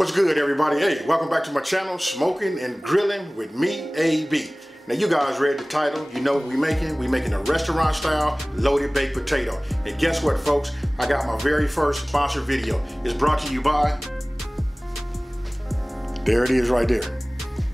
What's good everybody? Hey, welcome back to my channel, Smoking and Grilling with me, AB. Now you guys read the title, you know what we making? We making a restaurant style loaded baked potato. And guess what folks? I got my very first sponsor video. It's brought to you by, there it is right there.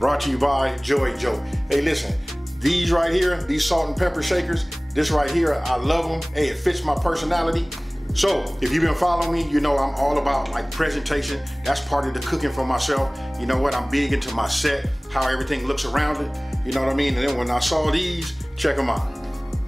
Brought to you by JoyJolt. Hey listen, these right here, these salt and pepper shakers, this right here, I love them. Hey, it fits my personality. So if you've been following me, you know I'm all about like presentation. That's part of the cooking for myself. You know what? I'm big into my set, how everything looks around it. You know what I mean? And then when I saw these, check them out.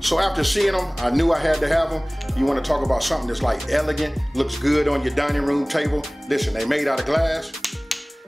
So after seeing them, I knew I had to have them. You want to talk about something that's like elegant, looks good on your dining room table. Listen, they made out of glass.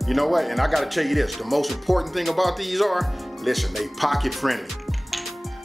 You know what? And I got to tell you this, the most important thing about these are, listen, they pocket friendly.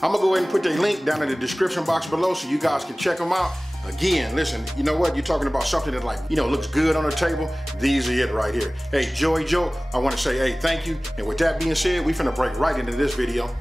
I'm gonna go ahead and put the link down in the description box below so you guys can check them out. Again, listen, you know what? You're talking about something that like, you know, looks good on the table. These are it right here. Hey, JoyJolt, I want to say, hey, thank you. And with that being said, we finna break right into this video.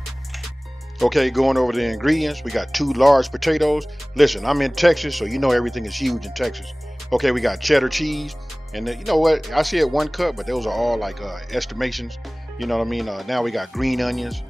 Okay, going over the ingredients, we got two large potatoes. Listen, I'm in Texas, so you know everything is huge in Texas. Okay, we got cheddar cheese, and the, you know what? I it one cup, but those are all like uh, estimations. You know what I mean? Uh, now we got green onions,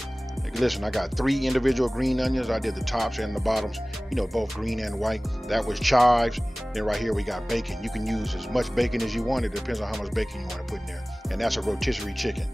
listen, I got three individual green onions. I did the tops and the bottoms, you know, both green and white. That was chives. Then right here we got bacon. You can use as much bacon as you want. It depends on how much bacon you want to put in there. And that's a rotisserie chicken.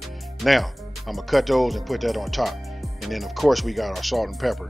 Now, I'm gonna cut those and put that on top. And then of course we got our salt and pepper.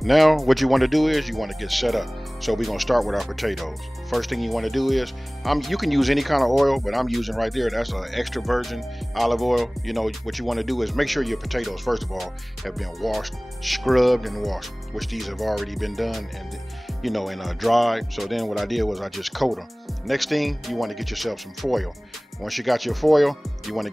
Now, what you want to do is you want to get set up. So we're gonna start with our potatoes. First thing you want to do is, um, you can use any kind of oil, but I'm using right there. That's an extra virgin olive oil. You know what you want to do is make sure your potatoes, first of all, have been washed, scrubbed, and washed, which these have already been done and you know and uh, dried. So then what I did was I just coat them. Next thing you want to get yourself some foil. Once you got your foil, you want to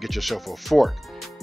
get yourself a fork.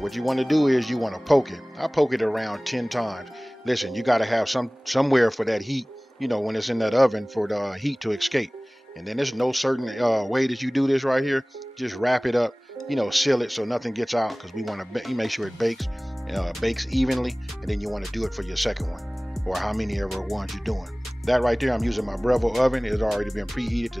What you want to do is you want to poke it. I poke it around 10 times. Listen, you got to have some somewhere for that heat you know, when it's in that oven for the uh, heat to escape. And then there's no certain uh, way that you do this right here. Just wrap it up, you know, seal it so nothing gets out because we want to make sure it bakes, uh, bakes evenly. And then you want to do it for your second one or how many ever ones you're doing. That right there, I'm using my Breville oven. It's already been preheated to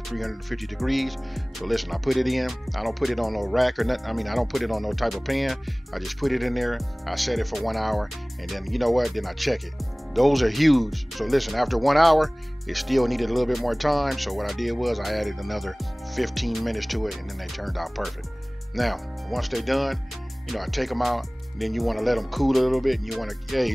350 degrees. So listen, I put it in. I don't put it on no rack or nothing. I mean, I don't put it on no type of pan. I just put it in there. I set it for one hour. And then, you know what? Then I check it. Those are huge. So listen, after one hour, it still needed a little bit more time. So what I did was I added another 15 minutes to it and then they turned out perfect. Now, once they're done, you know, I take them out. Then you want to let them cool a little bit. And you want to, hey,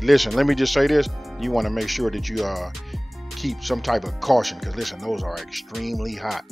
listen, let me just say this. You want to make sure that you uh, keep some type of caution because listen, those are extremely hot.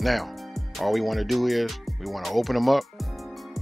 Now, all we want to do is we want to open them up.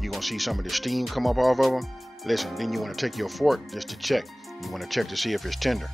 You're going to see some of the steam come up off of them. Listen, then you want to take your fork just to check you want to check to see if it's tender.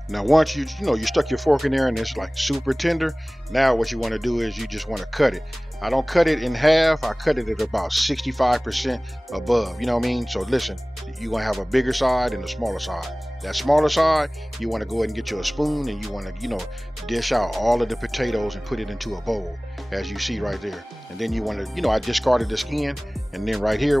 Now, once you you know you stuck your fork in there and it's like super tender, now what you want to do is you just want to cut it. I don't cut it in half. I cut it at about 65% above. You know what I mean? So listen, you're gonna have a bigger side and a smaller side. That smaller side, you want to go ahead and get you a spoon and you want to, you know, dish out all of the potatoes and put it into a bowl, as you see right there. And then you want to, you know, I discarded the skin, and then right here,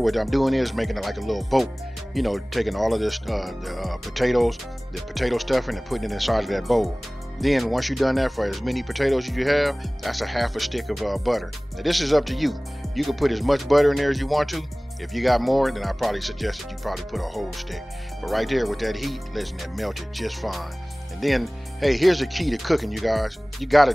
what I'm doing is making it like a little boat. You know, taking all of this, uh, the uh, potatoes, the potato stuffing, and putting it inside of that bowl. Then once you've done that for as many potatoes as you have, that's a half a stick of uh, butter. Now this is up to you. You can put as much butter in there as you want to. If you got more, then I probably suggest that you probably put a whole stick. But right there with that heat, listen, it melted just fine. And then, hey, here's the key to cooking, you guys. You got to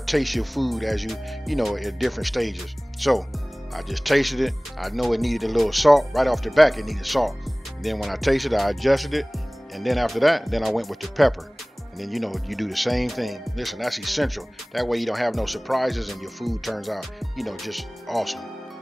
taste your food as you, you know, at different stages. So I just tasted it. I know it needed a little salt. Right off the back, it needed salt. Then when I tasted it, I adjusted it. And then after that, then I went with the pepper. And then, you know, you do the same thing. Listen, that's essential. That way you don't have no surprises and your food turns out, you know, just awesome.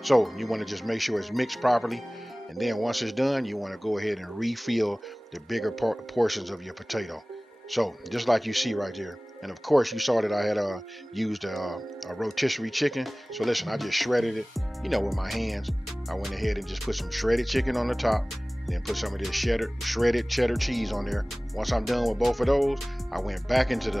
So you want to just make sure it's mixed properly. And then once it's done, you want to go ahead and refill the bigger por portions of your potato. So just like you see right there. And of course, you saw that I had uh, used a, a, rotisserie chicken. So listen, I just shredded it, you know, with my hands. I went ahead and just put some shredded chicken on the top. Then put some of this cheddar, shredded cheddar cheese on there. Once I'm done with both of those, I went back into the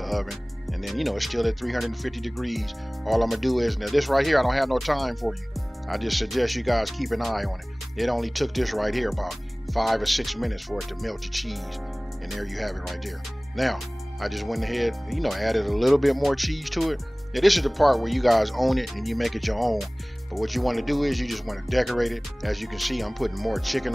oven. And then, you know, it's still at 350 degrees. All I'm to do is, now this right here, I don't have no time for you. I just suggest you guys keep an eye on it. It only took this right here about five or six minutes for it to melt your cheese. And there you have it right there. Now, I just went ahead, you know, added a little bit more cheese to it. Now this is the part where you guys own it and you make it your own. But what you want to do is you just want to decorate it. As you can see, I'm putting more chicken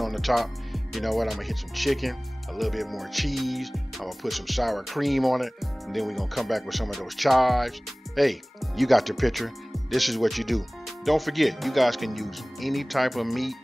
on the top. You know what? I'm gonna hit some chicken, a little bit more cheese. I'm gonna put some sour cream on it, and then we're gonna come back with some of those chives. Hey, you got the picture. This is what you do. Don't forget, you guys can use any type of meat.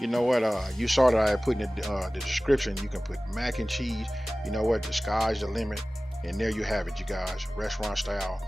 You know what? Uh, you saw that I put in the, uh, the description. You can put mac and cheese. You know what? The sky's the limit. And there you have it, you guys. Restaurant style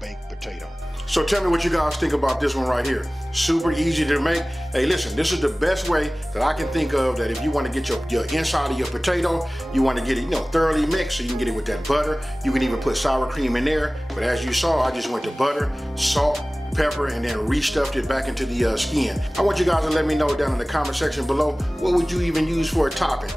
baked potato. So tell me what you guys think about this one right here. Super easy to make. Hey, listen, this is the best way that I can think of that if you want to get your, your inside of your potato, you want to get it, you know, thoroughly mixed so you can get it with that butter. You can even put sour cream in there. But as you saw, I just went to butter, salt, pepper and then restuffed it back into the uh, skin. I want you guys to let me know down in the comment section below, what would you even use for a topping?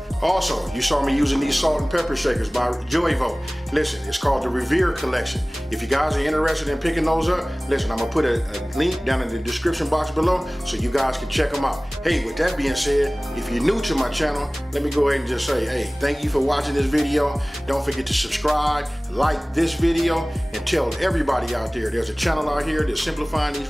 Also, you saw me using these salt and pepper shakers by JoyJolt. Listen, it's called the Revere Collection. If you guys are interested in picking those up, listen, I'm gonna put a, a link down in the description box below so you guys can check them out. Hey, with that being said, if you're new to my channel, let me go ahead and just say, hey, thank you for watching this video. Don't forget to subscribe, like this video, and tell everybody out there there's a channel out here that's simplifying these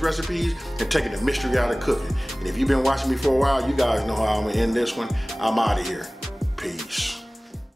recipes and taking the mystery out of cooking. And if you've been watching me for a while, you guys know how I'm gonna end this one. I'm out of here. Peace.